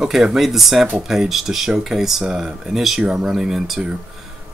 Okay, I've made the sample page to showcase uh, an issue I'm running into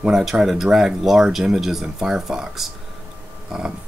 when I try to drag large images in Firefox. Um,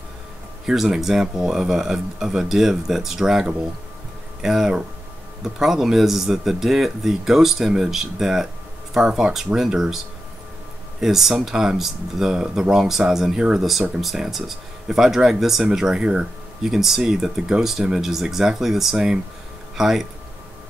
here's an example of a, of, of a div that's draggable. Uh, the problem is, is that the, the ghost image that Firefox renders is sometimes the, the wrong size, and here are the circumstances. If I drag this image right here, you can see that the ghost image is exactly the same height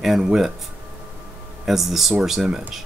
and width as the source image.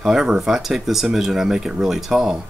However, if I take this image and I make it really tall,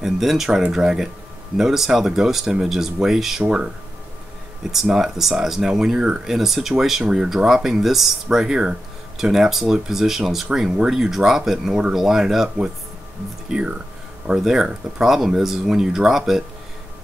and then try to drag it, notice how the ghost image is way shorter. It's not the size. Now when you're in a situation where you're dropping this right here to an absolute position on the screen, where do you drop it in order to line it up with here or there? The problem is, is when you drop it,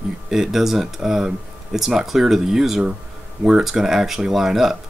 you, it doesn't, uh, it's not clear to the user where it's going to actually line up.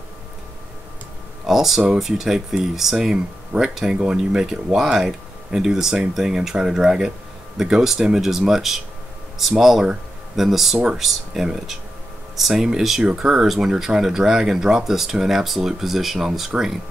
Also, if you take the same rectangle and you make it wide and do the same thing and try to drag it, the ghost image is much smaller than the source image. Same issue occurs when you're trying to drag and drop this to an absolute position on the screen.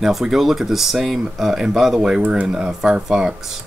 Now if we go look at this same, uh, and by the way we're in uh, Firefox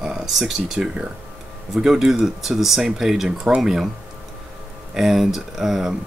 uh, 62 here. If we go do the, to the same page in Chromium, and um,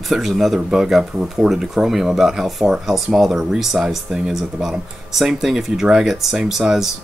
there's another bug I reported to Chromium about how far, how small their resize thing is at the bottom. Same thing if you drag it same size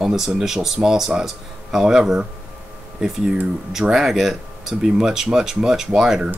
on this initial small size. However, if you drag it to be much, much, much wider,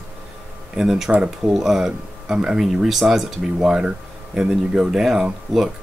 and then try to pull, uh, I mean, you resize it to be wider, and then you go down, look,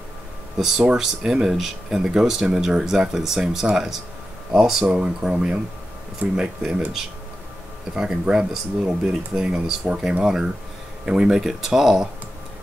the source image and the ghost image are exactly the same size. Also in Chromium, if we make the image, if I can grab this little bitty thing on this 4K monitor, and we make it tall,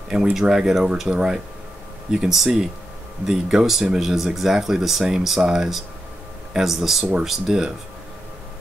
and we drag it over to the right, you can see the ghost image is exactly the same size as the source div.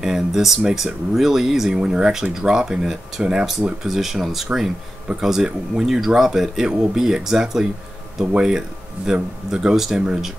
And this makes it really easy when you're actually dropping it to an absolute position on the screen because it when you drop it, it will be exactly the way the, the ghost image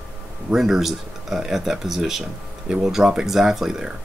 renders uh, at that position. It will drop exactly there.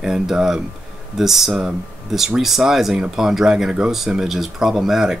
And um, this, um, this resizing upon dragging a ghost image is problematic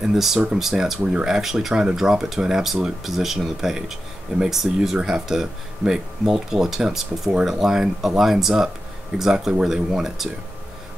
in this circumstance where you're actually trying to drop it to an absolute position of the page. It makes the user have to make multiple attempts before it align, aligns up exactly where they want it to.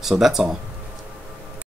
So that's all.